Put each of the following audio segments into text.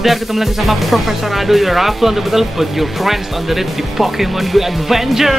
there ketemu lagi sama Profesor Ado your Raffle on the battle put your friends on the red di Pokemon Go Adventure.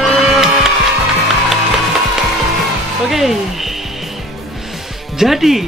Oke. Jadi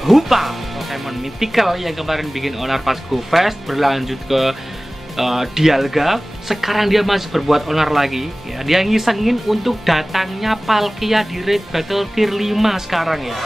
Hupa Pokemon mythical yang kemarin bikin owner pas Go Fest berlanjut ke uh, Dialga. Sekarang dia masih berbuat owner lagi. Ya dia ngisengin untuk datangnya Palkia di raid battle tier 5 sekarang ya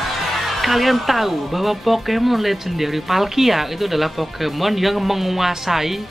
kalian tahu bahwa Pokemon legendary Palkia itu adalah Pokemon yang menguasai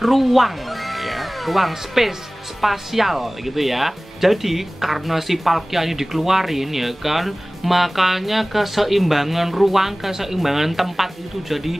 ruang ya ruang space spasial gitu ya. Jadi karena si Palkia ini dikeluarin ya kan makanya keseimbangan ruang keseimbangan tempat itu jadi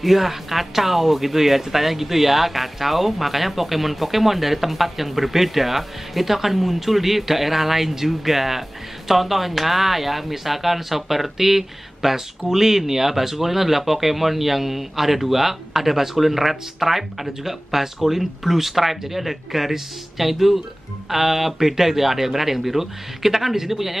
ya kacau gitu ya ceritanya gitu ya kacau. Makanya Pokemon-Pokemon dari tempat yang berbeda itu akan muncul di daerah lain juga contohnya ya misalkan seperti Basculin ya. Basculin adalah Pokemon yang ada dua. Ada Basculin Red Stripe ada juga Basculin Blue Stripe. Jadi ada garisnya itu uh, beda gitu ya. Ada yang merah ada yang biru. Kita kan di sini punyanya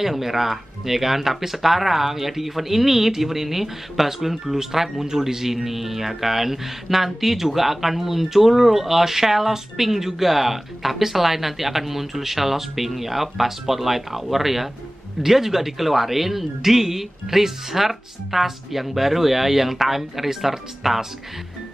yang merah ya kan? Tapi sekarang ya di event ini di event ini Basculin Blue Stripe muncul di sini ya kan? Nanti juga akan muncul uh, Shallow Spring juga. Tapi selain nanti akan muncul Shallow Spring ya pas Spotlight Hour ya dia juga dikeluarin di research task yang baru ya, yang time research task.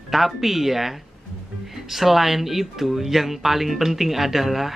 Tapi ya, selain itu yang paling penting adalah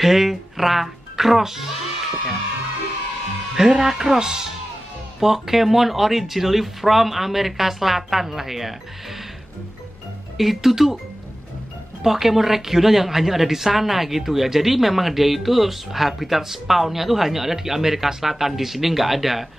Heracross. Ya. Heracross. Pokemon originally from Amerika Selatan lah ya. Itu tuh Pokemon regional yang hanya ada di sana gitu ya. Jadi memang dia itu habitat spawnnya tuh hanya ada di Amerika Selatan. Di sini nggak ada.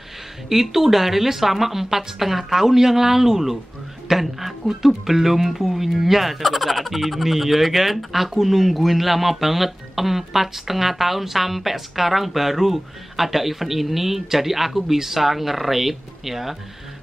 Itu udah rilis selama empat setengah tahun yang lalu loh. Dan aku tuh belum punya sampai saat ini ya kan. Aku nungguin lama banget empat setengah tahun sampai sekarang baru ada event ini. Jadi aku bisa nge ya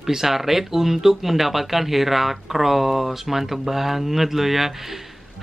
bisa raid untuk mendapatkan Heracross mantep banget loh ya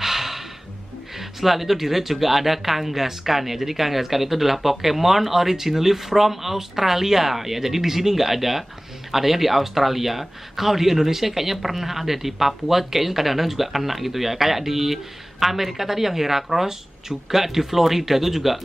Selain itu di raid juga ada Kangaskhan ya. Jadi Kangaskhan itu adalah Pokemon originally from Australia ya. Jadi di sini nggak ada, adanya di Australia. Kalau di Indonesia kayaknya pernah ada di Papua, kayaknya kadang-kadang juga kena gitu ya. Kayak di Amerika tadi yang Heracross, juga di Florida itu juga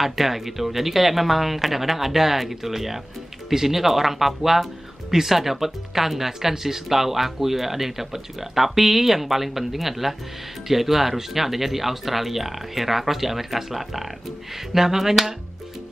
ada gitu. Jadi kayak memang kadang-kadang ada gitu loh ya. Di sini kalau orang Papua bisa dapat kangaskan sih setahu aku ya ada yang dapat juga. Tapi yang paling penting adalah dia itu harusnya adanya di Australia Heracross di Amerika Selatan. Nah makanya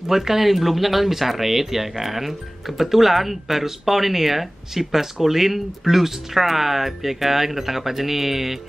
buat kalian yang belum punya kalian bisa rate ya kan. Kebetulan baru spawn ini ya si Basculin Blue Stripe ya kan. Kita tangkap aja nih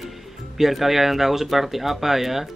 biar kalian tahu seperti apa ya.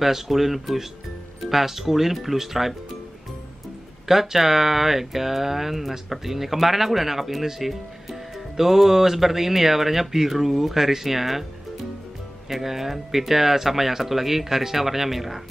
Basculin Blue Basculin Blue Stripe gacha ya kan? Nah seperti ini. Kemarin aku udah nangkap ini sih. Tuh seperti ini ya warnanya biru garisnya. Ya kan? Beda sama yang satu lagi garisnya warnanya merah.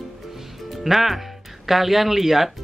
Nah kalian lihat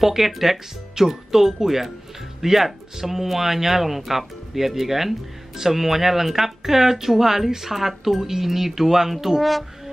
Pokédex Johtoku ya. Lihat semuanya lengkap. Lihat ya kan? Semuanya lengkap kecuali satu ini doang tuh.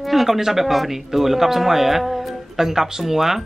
Ini lengkapnya sampai bawah nih. Tuh lengkap semua ya. Lengkap semua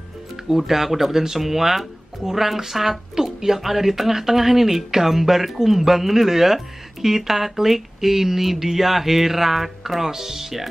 udah aku dapetin semua kurang satu yang ada di tengah-tengah ini nih. Gambar kumbang ini loh ya. Kita klik ini dia Heracross ya.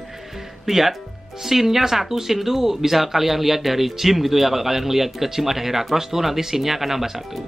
Lihat scene-nya satu scene tuh bisa kalian lihat dari gym gitu ya. Kalau kalian lihat ke gym ada Heracross tuh nanti scene-nya akan nambah satu.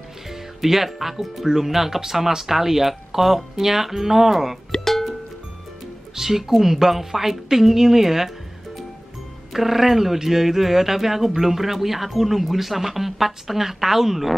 Lihat aku belum nangkep sama sekali ya. Koknya nol. Si kumbang fighting ini ya keren loh dia itu ya tapi aku belum pernah punya aku nungguin selama empat setengah tahun loh.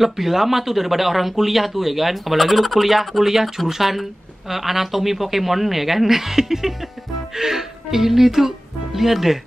Lebih lama tuh daripada orang kuliah tuh ya kan apalagi lu kuliah kuliah jurusan uh, anatomi Pokemon ya kan. Ini tuh lihat deh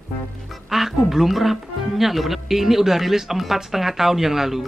aku belum pernah punya loh. Ini udah rilis empat setengah tahun yang lalu.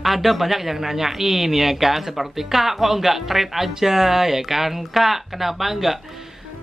Ada banyak yang nanyain ya kan seperti kak kok nggak trade aja ya kan? Kak kenapa nggak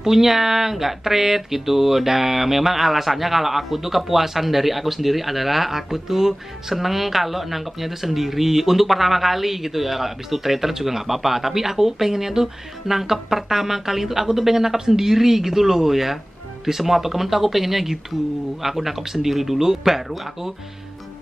punya nggak trade gitu. Dan memang alasannya kalau aku tuh kepuasan dari aku sendiri adalah aku tuh seneng kalau nangkepnya itu sendiri. Untuk pertama kali gitu ya kalau habis itu trader juga nggak apa-apa. Tapi aku pengennya tuh nangkep pertama kali itu aku tuh pengen nangkep sendiri gitu loh ya. Di semua Pokemon tuh aku pengennya gitu. Aku nangkep sendiri dulu baru aku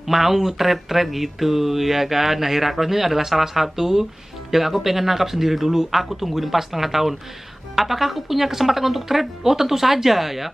mau trade-trade gitu ya kan. Nah Heracross ini adalah salah satu yang aku pengen nangkap sendiri dulu. Aku tungguin empat setengah tahun apakah aku punya kesempatan untuk trade? Oh tentu saja ya.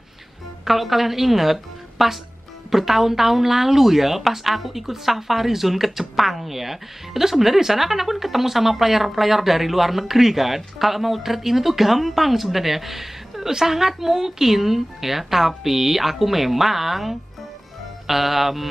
Kalau kalian ingat pas bertahun-tahun lalu ya pas aku ikut safari zone ke Jepang ya itu sebenarnya di sana kan aku ketemu sama player-player dari luar negeri kan. Kalau mau trade ini tuh gampang sebenarnya. Sangat mungkin ya tapi aku memang um,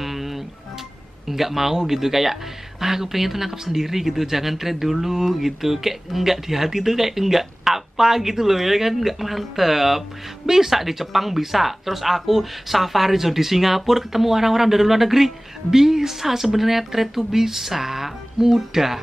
nggak mau gitu. Kayak ah, aku pengen tuh nangkap sendiri gitu jangan trade dulu gitu. Kayak nggak di hati tuh kayak nggak apa gitu loh ya kan nggak mantep. Bisa di Jepang bisa. Terus aku safari zone di Singapura ketemu orang-orang dari luar negeri. Bisa sebenarnya trade tuh bisa. Mudah.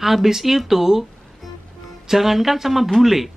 Habis itu jangankan sama bule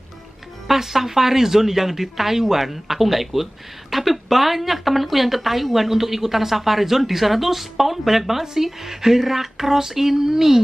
pas safari zone yang di Taiwan aku nggak ikut. Tapi banyak temanku yang ke Taiwan untuk ikutan safari zone. Di sana tuh spawn banyak banget sih Heracross ini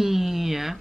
ya.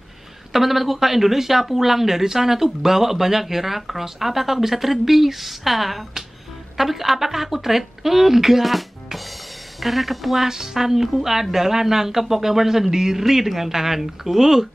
Teman-temanku ke Indonesia pulang dari sana tuh bawa banyak Heracross apakah aku bisa trade? Bisa. Tapi apakah aku trade? Enggak. Karena kepuasanku adalah nangkep Pokemon sendiri dengan tanganku.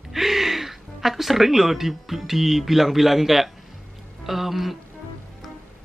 Aku sering loh dibilang-bilang kayak um,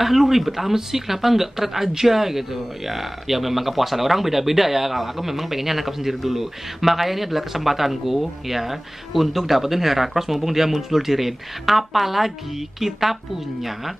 ah lu ribet amat sih kenapa nggak trade aja gitu? Ya ya memang kepuasan orang beda-beda ya. Kalau aku memang pengennya nangkap sendiri dulu. Makanya ini adalah kesempatanku ya untuk dapetin Heracross mumpung dia muncul di raid. Apalagi kita punya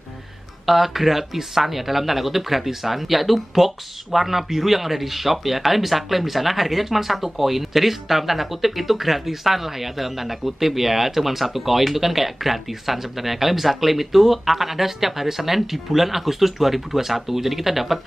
uh, gratisan ya dalam tanda kutip gratisan yaitu box warna biru yang ada di shop ya. Kalian bisa klaim di sana harganya cuma satu koin. Jadi dalam tanda kutip itu gratisan lah ya dalam tanda kutip ya. Cuma satu koin itu kan kayak gratisan sebenarnya. Kalian bisa klaim itu akan ada setiap hari Senin di bulan Agustus 2021 jadi kita dapat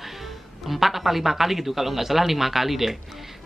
empat apa lima kali gitu kalau nggak salah lima kali deh.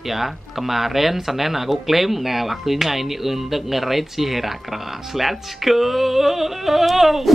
Ya kemarin Senin aku klaim nah waktunya ini untuk nge si Heracross let's go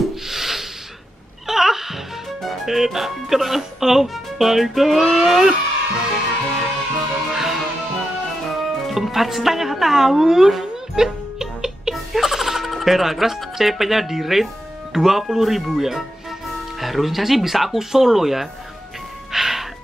ah enak keras. Oh my god. Empat setengah tahun. Heracross CP nya di rate 20.000 ya. Harusnya sih bisa aku solo ya.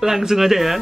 Langsung aja ya.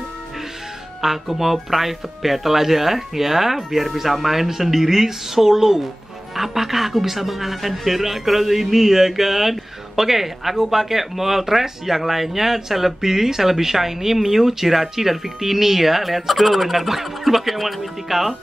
Aku mau private battle aja ya biar bisa main sendiri solo. Apakah aku bisa mengalahkan Heracross ini ya kan Oke, aku pakai Moltres, yang lainnya Celebi, Celebi Shiny, Mew, Jirachi, dan Victini ya. Let's go dengan Pokemon mythical.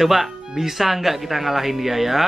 Coba bisa nggak kita ngalahin dia ya?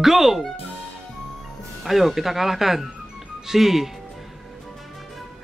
Go! Ayo kita kalahkan si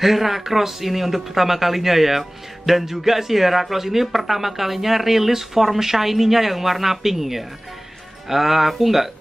Heracross ini untuk pertama kalinya ya. Dan juga si Heracross ini pertama kalinya rilis form shiny-nya yang warna pink ya. Uh, aku nggak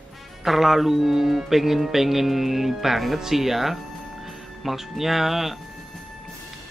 terlalu pengen-pengen banget sih ya. Maksudnya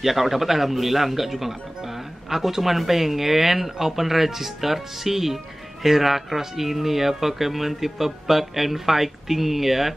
ya kalau dapat alhamdulillah enggak juga nggak apa-apa. Aku cuman pengen open register si Heracross ini ya Pokemon tipe bug and fighting ya.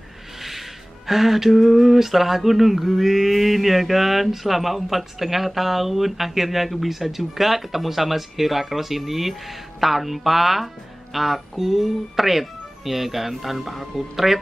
Aduh, setelah aku nungguin ya kan selama empat setengah tahun, akhirnya aku bisa juga ketemu sama si Heracross ini tanpa aku trade ya kan tanpa aku trade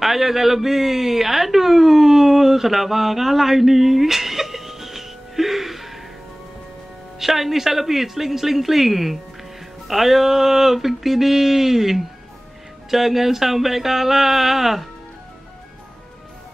ayo saya lebih. Aduh kenapa kalah ini? Shiny saya lebih. Sling sling sling. Ayo Victini jangan sampai kalah.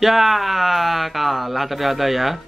Ya kalah ternyata ya.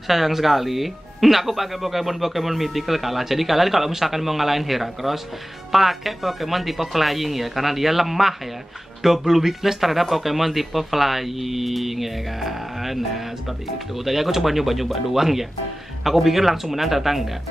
Sayang sekali aku pakai Pokemon Pokemon mythical kalah. Jadi kalian kalau misalkan mau ngalahin Heracross, pakai Pokemon tipe flying ya, karena dia lemah ya. Double weakness terhadap Pokemon tipe flying ya kan. Nah, seperti itu. Tadi aku coba nyoba-nyoba doang ya. Aku pikir langsung menang ternyata enggak.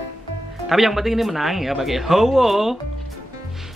Tapi yang penting ini menang ya pakai Ho-Oh.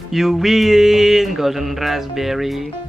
You win Golden Raspberry.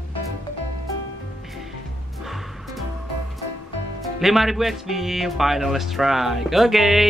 5000 XP final strike. Oke. Okay.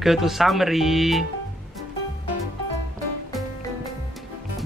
go to summary.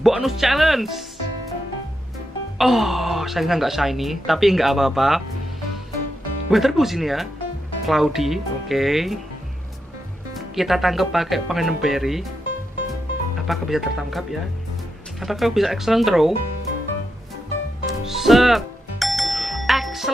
Bonus challenge. Oh sayangnya nggak shiny tapi nggak apa-apa. Weather boost ini ya. Cloudy oke. Okay. kita tangkap pakai pengenem berry. Apakah bisa tertangkap ya? Apakah bisa excellent throw? Set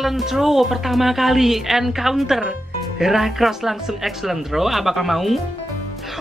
excellent throw pertama kali encounter. Heracross langsung excellent bro apakah mau?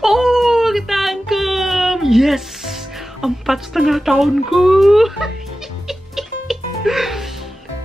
Oh ketangkep yes. Empat setengah tahunku.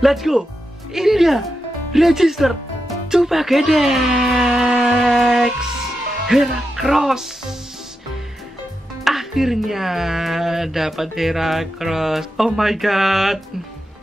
Let's go. Ini dia register. Coba gedex. Heracross akhirnya dapat Heracross oh my god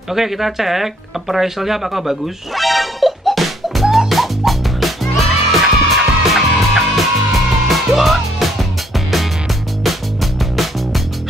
oke kita cek appraisalnya apakah bagus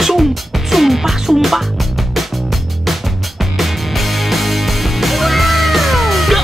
Sum, sumpah, sumpah. Ya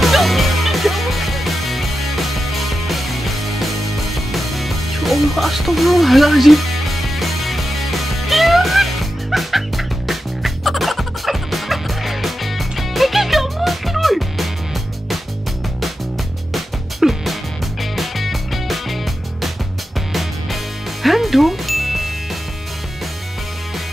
astagfirullahaladzim.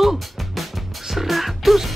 Handuk!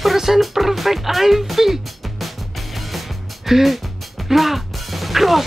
100% perfect IV Hera Cross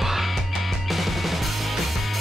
Wah.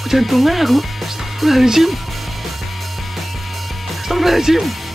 Jantungan aku Astagfirullahaladzim Astagfirullahaladzim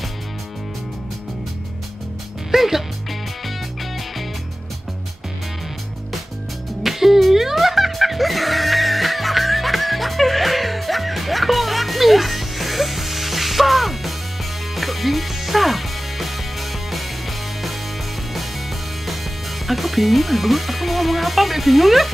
bingung ya?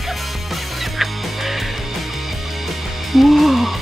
Wow,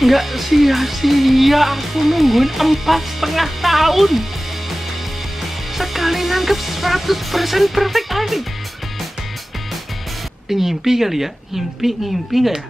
nggak sia-sia aku nungguin empat setengah tahun. Sekali nangkep 100% perfect ID. Ngimpi kali ya? Ngimpi, ngimpi nggak ya?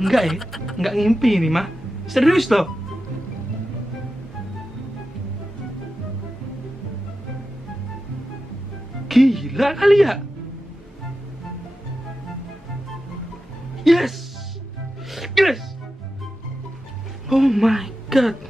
Enggak ya? Enggak ngimpi ini mah. Serius loh. Gila kali ya? Yes. Yes. Oh my god.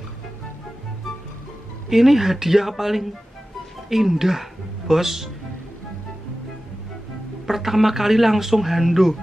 Ini hadiah paling indah, Bos. Pertama kali langsung hando.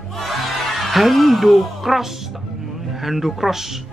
Hando cross. Hando cross.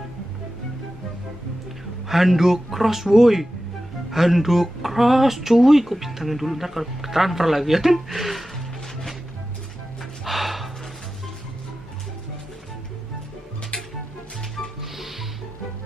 Hando cross, woi. Hando cross, cuy. Kok bintangin dulu ntar kalau transfer lagi ya.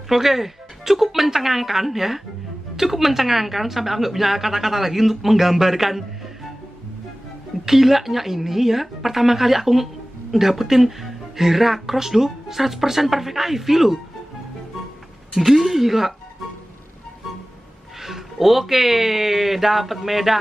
Oke, cukup mencengangkan ya. Cukup mencengangkan sampai aku nggak punya kata-kata lagi untuk menggambarkan gilanya ini ya. Pertama kali aku dapetin Heracross loh, 100% perfect IV loh. Gila. Oke, dapat medal.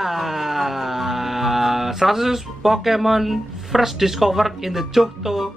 100 Pokemon first discovered in the Johto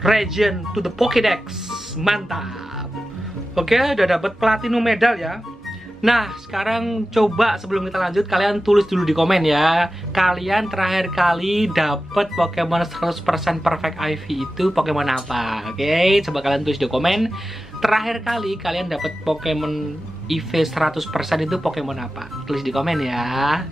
region to the Pokédex. Mantap. Oke, udah dapat platinum medal ya. Nah, sekarang coba sebelum kita lanjut kalian tulis dulu di komen ya. Kalian terakhir kali dapat Pokemon 100% perfect IV itu Pokemon apa? Oke, coba kalian tulis di komen. Terakhir kali kalian dapat Pokemon IV 100% itu Pokemon apa? Tulis di komen ya.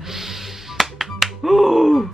Uh.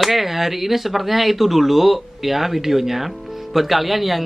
Oke, hari ini sepertinya itu dulu ya videonya. Buat kalian yang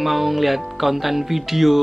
mau ngeliat konten video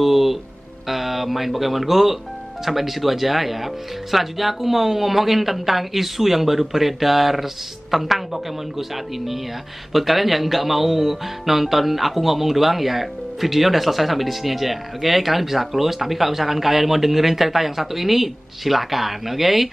uh, main Pokemon Go, sampai di situ aja ya. Selanjutnya aku mau ngomongin tentang isu yang baru beredar tentang Pokemon Go saat ini ya. Buat kalian yang nggak mau nonton aku ngomong doang ya, videonya udah selesai sampai di sini aja. Oke, kalian bisa close. Tapi kalau misalkan kalian mau dengerin cerita yang satu ini, silahkan. Oke.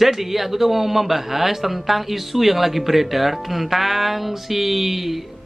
Jadi aku tuh mau membahas tentang isu yang lagi beredar tentang si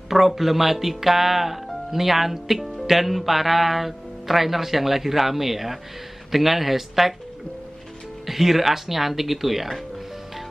problematika Niantic dan para trainers yang lagi rame ya dengan hashtag Hear Us Niantic itu ya.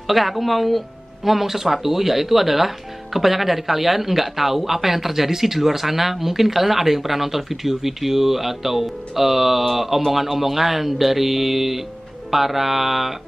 Oke, aku mau ngomong sesuatu yaitu adalah kebanyakan dari kalian nggak tahu apa yang terjadi sih di luar sana. Mungkin kalian ada yang pernah nonton video-video atau uh, omongan-omongan dari para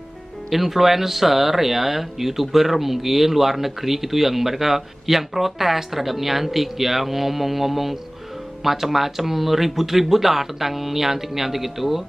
influencer ya, youtuber mungkin luar negeri gitu yang mereka yang protes terhadap Niantic ya, ngomong-ngomong macam-macam ribut-ribut lah tentang Niantic-Niantic itu.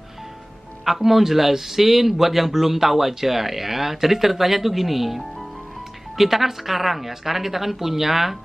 Aku mau jelasin buat yang belum tahu aja ya. Jadi ceritanya tuh gini kita kan sekarang ya sekarang kita kan punya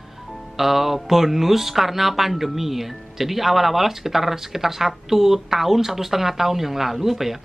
uh, bonus karena pandemi ya. Jadi awal-awal sekitar sekitar satu tahun satu setengah tahun yang lalu apa ya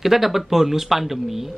kita dapat bonus pandemi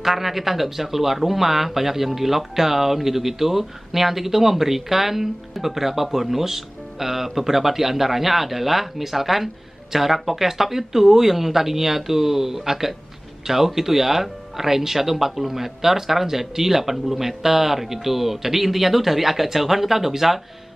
karena kita nggak bisa keluar rumah banyak yang di lockdown gitu-gitu. Niantic itu memberikan beberapa bonus uh, beberapa di antaranya adalah misalkan jarak Pokestop itu yang tadinya tuh agak jauh gitu ya range-nya tuh 40 meter sekarang jadi 80 meter gitu. Jadi intinya tuh dari agak jauhan kita udah bisa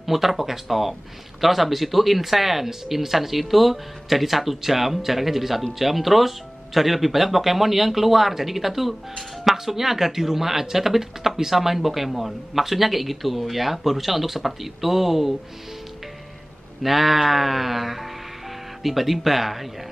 muter Pokestop terus habis itu incense. Incense itu jadi satu jam jaraknya jadi satu jam. Terus jadi lebih banyak Pokemon yang keluar. Jadi kita tuh maksudnya agar di rumah aja tapi tetap bisa main Pokemon. Maksudnya kayak gitu ya. Bonusnya untuk seperti itu. Nah tiba-tiba ya.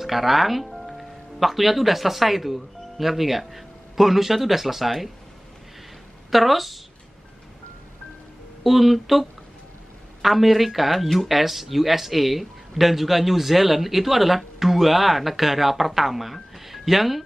Sekarang waktunya tuh udah selesai tuh ngerti nggak bonusnya tuh udah selesai terus untuk Amerika US USA dan juga New Zealand itu adalah dua negara pertama yang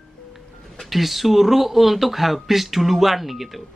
disuruh untuk habis duluan gitu.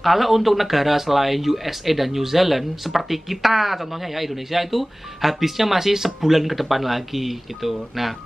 Kalau untuk negara selain USA dan New Zealand seperti kita contohnya ya Indonesia itu habisnya masih sebulan ke depan lagi gitu. Nah,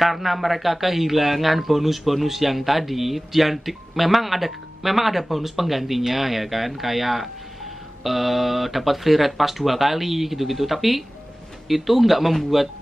karena mereka kehilangan bonus-bonus yang tadi yang di, memang ada memang ada bonus penggantinya ya kan? Kayak uh, dapat free rate pass dua kali gitu-gitu. Tapi itu nggak membuat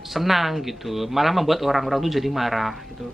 senang gitu. Malah membuat orang-orang tuh jadi marah gitu.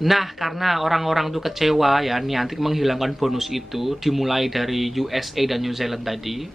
Nah karena orang-orang tuh kecewa ya. Niantic menghilangkan bonus itu dimulai dari USA dan New Zealand tadi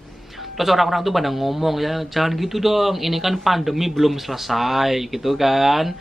terus orang-orang tuh pada ngomong ya jangan gitu dong ini kan pandemi belum selesai gitu kan.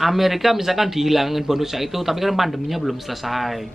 Amerika misalkan dihilangin bonusnya itu tapi kan pandeminya belum selesai.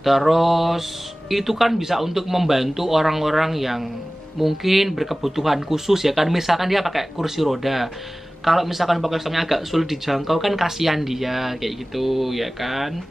Terus itu kan bisa untuk membantu orang-orang yang mungkin berkebutuhan khusus ya kan. Misalkan dia pakai kursi roda. Kalau misalkan pakai agak sulit dijangkau kan kasihan dia kayak gitu ya kan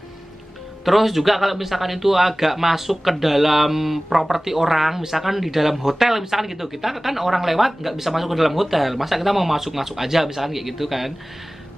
Terus juga kalau misalkan itu agak masuk ke dalam properti orang, misalkan di dalam hotel misalkan gitu, kita kan orang lewat nggak bisa masuk ke dalam hotel, masa kita mau masuk-masuk aja misalkan kayak gitu kan.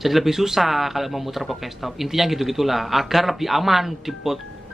Jadi lebih susah kalau mau muter Pokestop. Intinya gitu-gitulah, agar lebih aman,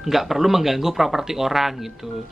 nggak perlu mengganggu properti orang gitu.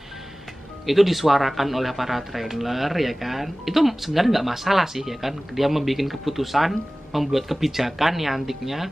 Itu disuarakan oleh para trainer ya kan. Itu sebenarnya nggak masalah sih ya kan. Dia membuat keputusan, membuat kebijakan antiknya,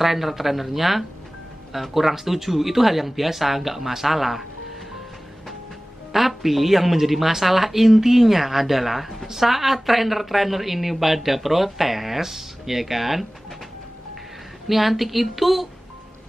trainer-trainernya uh, kurang setuju. Itu hal yang biasa nggak masalah. Tapi yang menjadi masalah intinya adalah saat trainer-trainer ini pada protes ya kan? Niantic itu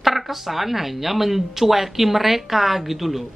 terkesan hanya mencueki mereka gitu loh.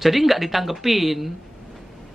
Jadi nggak ditanggepin.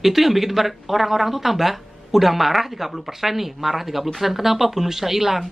Itu yang bikin orang-orang tuh tambah udah marah 30% nih marah 30% kenapa bonusnya hilang?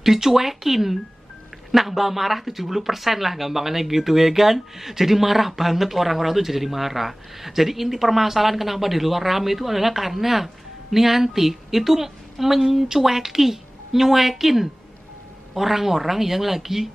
Dicuekin nambah marah 70% lah gampangannya gitu ya kan. Jadi marah banget orang-orang tuh jadi marah. Jadi inti permasalahan kenapa di luar rame itu adalah karena Niantic itu mencueki nyuekin orang-orang yang lagi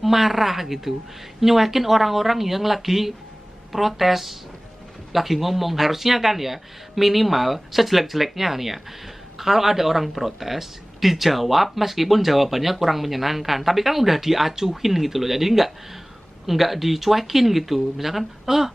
marah gitu. Nyuekin orang-orang yang lagi protes lagi ngomong. Harusnya kan ya minimal sejelek-jeleknya nih ya. Kalau ada orang protes dijawab meskipun jawabannya kurang menyenangkan. Tapi kan udah diacuhin gitu loh. Jadi nggak nggak dicuekin gitu. Misalkan oh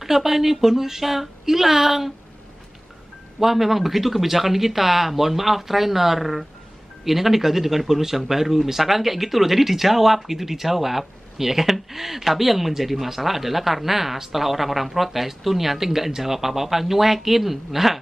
kenapa ini bonusnya hilang? Wah memang begitu kebijakan kita. Mohon maaf trainer. Ini kan diganti dengan bonus yang baru. Misalkan kayak gitu loh. Jadi dijawab gitu dijawab. Ya kan? Tapi yang menjadi masalah adalah karena setelah orang-orang protes tuh niatnya nggak jawab apa-apa nyuekin. Nah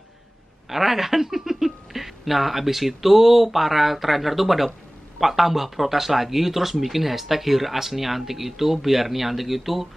arah kan Nah, abis itu para trainer tuh pada tambah protes lagi, terus bikin hashtag Here As Niantic itu, biar Niantic itu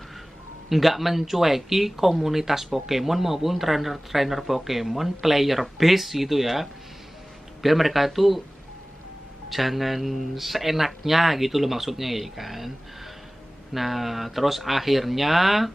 nggak mencueki komunitas Pokemon maupun trainer-trainer Pokemon, player base gitu ya. Biar mereka itu jangan seenaknya gitu loh maksudnya ya kan. Nah, terus akhirnya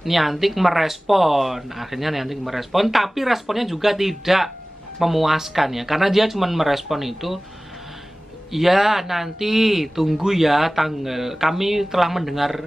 Niantic merespon. Akhirnya Niantic merespon, tapi responnya juga tidak memuaskan ya. Karena dia cuma merespon itu ya nanti tunggu ya tanggal kami telah mendengar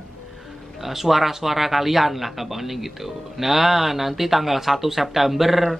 eh, suara-suara uh, kalian lah kabarnya gitu. Nah, nanti tanggal 1 September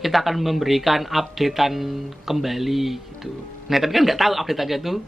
kita akan memberikan updatean kembali gitu. Nah, tapi kan nggak tahu update aja tuh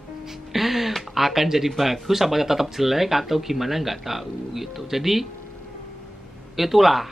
akan jadi bagus apa tetap jelek atau gimana nggak tahu gitu. Jadi itulah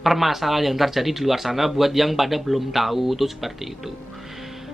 permasalahan yang terjadi di luar sana buat yang pada belum tahu tuh seperti itu.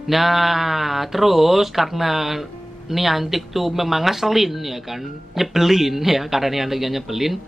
Nah, terus karena Niantic tuh memang ngeselin ya kan, nyebelin ya karena Nianticnya nyebelin.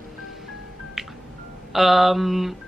Um,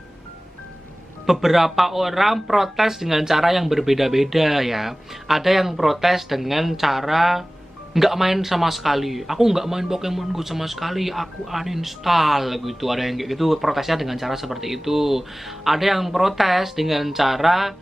beberapa orang protes dengan cara yang berbeda-beda ya. Ada yang protes dengan cara nggak main sama sekali. Aku nggak main Pokemon Go sama sekali. Aku uninstall gitu. Ada yang kayak gitu protesnya dengan cara seperti itu. Ada yang protes dengan cara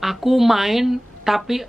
aku main tapi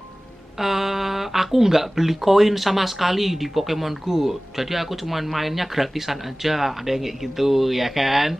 uh, aku nggak beli koin sama sekali di Pokemon Go. Jadi aku cuma mainnya gratisan aja. Ada yang kayak gitu ya kan.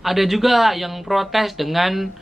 Ada juga yang protes dengan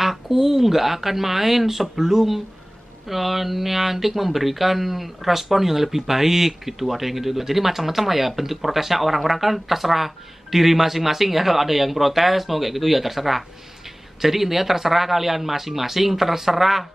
aku nggak akan main sebelum uh, memberikan respon yang lebih baik gitu ada yang gitu jadi macam-macam lah ya bentuk protesnya. Orang-orang kan terserah diri masing-masing ya kalau ada yang protes mau kayak gitu ya terserah. Jadi intinya terserah kalian masing-masing terserah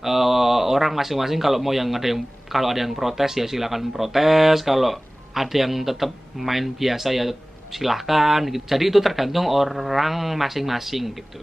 uh, orang masing-masing kalau mau yang ada yang kalau ada yang protes ya silakan protes. Kalau ada yang tetap main biasa ya silahkan gitu. Jadi itu tergantung orang masing-masing gitu.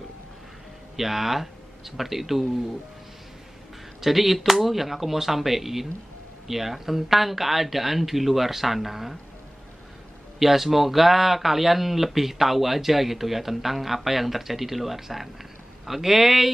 Ya seperti itu jadi itu yang aku mau sampaikan ya tentang keadaan di luar sana. Ya semoga kalian lebih tahu aja gitu ya tentang apa yang terjadi di luar sana. Oke, okay.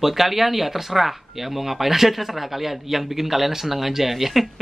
buat kalian ya terserah ya mau ngapain aja terserah kalian. Yang bikin kalian seneng aja ya. Oke,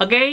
okay.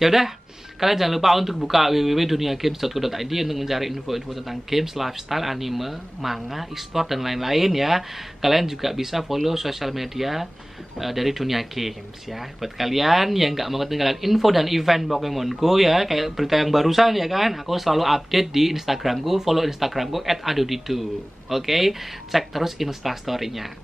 ya udah Kalian jangan lupa untuk buka www.duniagames.co.id untuk mencari info-info tentang games, lifestyle, anime, manga, e-sport, dan lain-lain ya. Kalian juga bisa follow sosial media uh, dari Dunia Games ya. Buat kalian yang nggak mau ketinggalan info dan event Pokemon Go ya, kayak berita yang barusan ya kan, aku selalu update di Instagramku, follow Instagramku @adodidu. Oke, okay? cek terus instastorynya.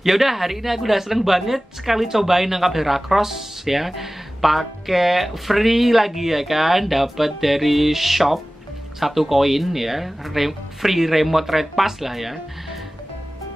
Ya udah hari ini aku udah seneng banget sekali cobain nangkap Heracross ya pakai free lagi ya kan dapat dari shop satu koin ya Re free remote red pass lah ya.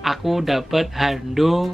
Aku dapat hando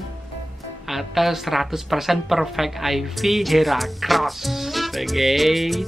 atas 100% perfect IV Heracross oke. Okay.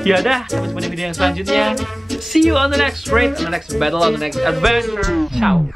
ya udah sampai jumpa di video yang selanjutnya. See you on the next raid on the next battle on the next adventure. Ciao